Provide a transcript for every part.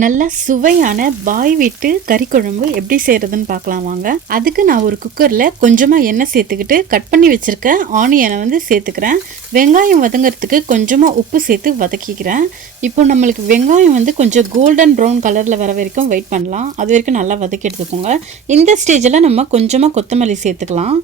நல்ல சுவையான பாய் வீட்டு கறி குழம்பு எப்படி செய்கிறதுன்னு பார்க்கலாம் வாங்க. அதுக்கு நான் ஒரு குக்கரில் கொஞ்சமாக எண்ணெய் சேர்த்துக்கிட்டு கட் பண்ணி வச்சுருக்க ஆனியனை வந்து சேர்த்துக்கிறேன். வெங்காயம் வதங்கிறதுக்கு கொஞ்சமாக உப்பு சேர்த்து வதக்கிக்கிறேன். இப்போ நம்மளுக்கு வெங்காயம் வந்து கொஞ்சம் கோல்டன் ப்ரௌன் கலரில் வர வரைக்கும் வெயிட் பண்ணலாம். அது வரைக்கும் நல்லா வதக்கி எடுத்துக்கோங்க இந்த ஸ்டேஜில் நம்ம கொஞ்சமாக கொத்தமல்லி சேர்த்துக்கலாம்.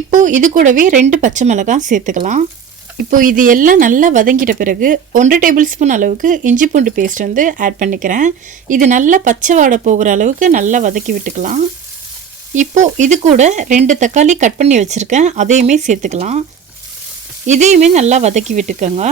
இப்போது இது கூடவே ரெண்டு பச்சை மிளகாய் சேர்த்துக்கலாம். இப்போ இது எல்லாம் நல்லா வதங்கிட்ட பிறகு ஒன்றரை டேபிள் ஸ்பூன் அளவுக்கு இஞ்சி பூண்டு பேஸ்ட் வந்து ஆட் பண்ணிக்கிறேன். இது நல்லா பச்சை வாடை போகிற அளவுக்கு நல்லா வதக்கி விட்டுக்கலாம். இப்போது இது கூட ரெண்டு தக்காளி கட் பண்ணி வச்சுருக்கேன். அதையுமே சேர்த்துக்கலாம். இதையுமே நல்லா வதக்கி விட்டுக்கோங்க.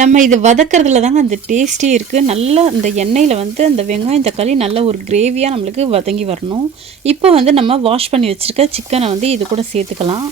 நம்ம இது வதக்கிறதுல தாங்க அந்த டேஸ்ட்டே இருக்குது நல்லா அந்த எண்ணெயில் வந்து அந்த வெங்காயம் தக்காளி நல்ல ஒரு கிரேவியாக நம்மளுக்கு வதங்கி வரணும். இப்போ வந்து நம்ம வாஷ் பண்ணி வச்சுருக்க சிக்கனை வந்து இது கூட சேர்த்துக்கலாம்.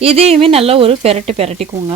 இதையுமே நல்லா ஒரு பெரட்டு பெரட்டிக்கோங்க.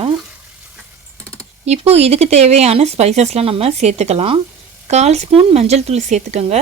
இப்போது இதுக்கு தேவையான ஸ்பைசஸ்லாம் நம்ம சேர்த்துக்கலாம். கால் ஸ்பூன் மஞ்சள் தூள் சேர்த்துக்கோங்க.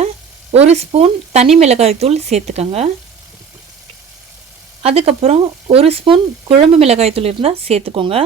ஒரு ஸ்பூன் தனி மிளகாய் தூள் சேர்த்துக்கோங்க. அதுக்கப்புறம் ஒரு ஸ்பூன் குழம்பு மிளகாய் தூள் இருந்தால் சேர்த்துக்கோங்க.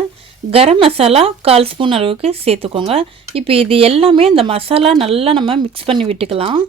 கரம் மசாலா கால் ஸ்பூன் அளவுக்கு சேர்த்துக்கோங்க. இப்போ இது எல்லாமே இந்த மசாலா நல்லா நம்ம மிக்ஸ் பண்ணி விட்டுக்கலாம்.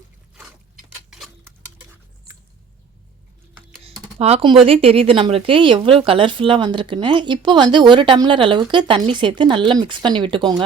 பார்க்கும்போதே தெரியுது நம்மளுக்கு எவ்வளோ கலர்ஃபுல்லாக வந்திருக்குன்னு. இப்போ வந்து ஒரு டம்ளர் அளவுக்கு தண்ணி சேர்த்து நல்லா மிக்ஸ் பண்ணி விட்டுக்கோங்க.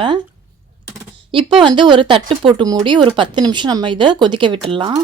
இப்போ வந்து ஒரு தட்டு போட்டு மூடி ஒரு பத்து நிமிஷம் நம்ம இதை கொதிக்க விட்டுடலாம்.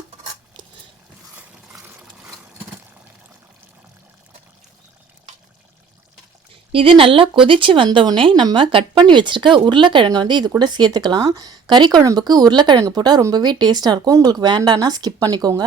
இது நல்லா கொதித்து வந்தவுடனே நம்ம கட் பண்ணி வச்சுருக்க உருளைக்கிழங்கு வந்து இது கூட சேர்த்துக்கலாம். கறி குழம்புக்கு உருளைக்கிழங்கு போட்டால் ரொம்பவே டேஸ்ட்டாக இருக்கும். உங்களுக்கு வேண்டான்னா ஸ்கிப் பண்ணிக்கோங்க.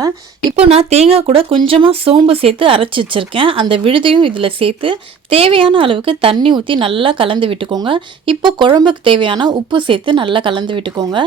இப்போ நான் தேங்காய் கூட கொஞ்சமாக சோம்பு சேர்த்து அரைச்சி வச்சுருக்கேன். அந்த விழுதையும் இதில் சேர்த்து தேவையான அளவுக்கு தண்ணி ஊற்றி நல்லா கலந்து விட்டுக்கோங்க. இப்போ குழம்புக்கு தேவையான உப்பு சேர்த்து நல்லா கலந்து விட்டுக்கோங்க.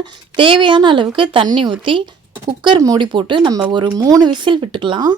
தேவையான அளவுக்கு தண்ணி ஊற்றி குக்கர் மூடி போட்டு நம்ம ஒரு மூணு விசில் விட்டுக்கலாம்.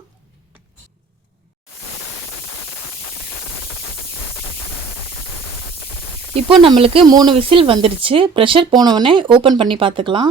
இப்போ நம்மளுக்கு மூணு விசில் வந்துடுச்சு ப்ரெஷர் போனவுடனே ஓப்பன் பண்ணி பார்த்துக்கலாம்.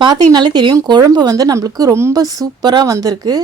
பார்த்தீங்கனாலே தெரியும் குழம்பு வந்து நம்மளுக்கு ரொம்ப சூப்பராக வந்திருக்கு.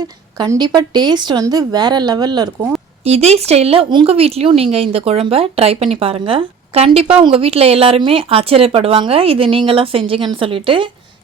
கண்டிப்பாக டேஸ்ட் வந்து வேறு லெவலில் இருக்கும். இதே ஸ்டைலில் உங்கள் வீட்லேயும் நீங்கள் இந்த குழம்ப ட்ரை பண்ணி பாருங்கள் கண்டிப்பாக உங்கள் வீட்டில் எல்லாருமே ஆச்சரியப்படுவாங்க. இது நீங்களாம் செஞ்சீங்கன்னு சொல்லிட்டு.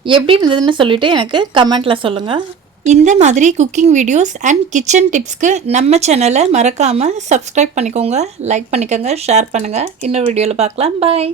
எப்படி இருந்ததுன்னு சொல்லிட்டு எனக்கு கமெண்ட்டில் சொல்லுங்கள் இந்த மாதிரி குக்கிங் வீடியோஸ் அண்ட் கிச்சன் டிப்ஸ்க்கு நம்ம சேனலை மறக்காமல் சப்ஸ்கிரைப் பண்ணிக்கோங்க லைக் பண்ணிக்கோங்க ஷேர் பண்ணுங்கள் இன்னொரு வீடியோவில் பார்க்கலாம். பாய்